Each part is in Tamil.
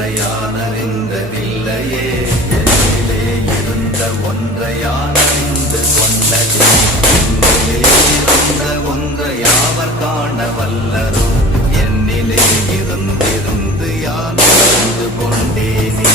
ஒன்றையானறிந்ததில்லையே. என்னிலே இருந்த ஒன்றையானறிந்து கொண்டதே என்னிலே இருந்த ஒன்றையாவர் காண வல்லரோ என்னிலே இருந்திருந்து யான் கொண்டேனே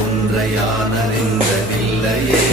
ஒன்றையானறிந்ததில்லையே.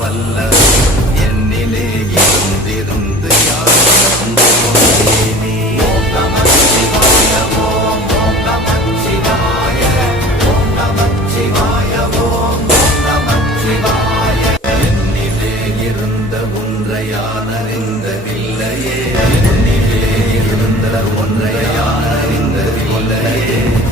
வல்ல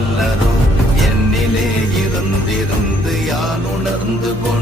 அல்லரும் என்னிலே இருந்திருந்து யான் உணர்ந்து கொண்டு